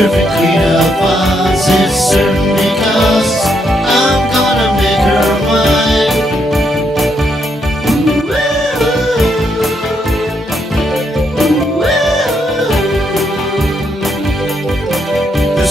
perfect queen of is certain because I'm gonna make her mine. Ooh, ooh, the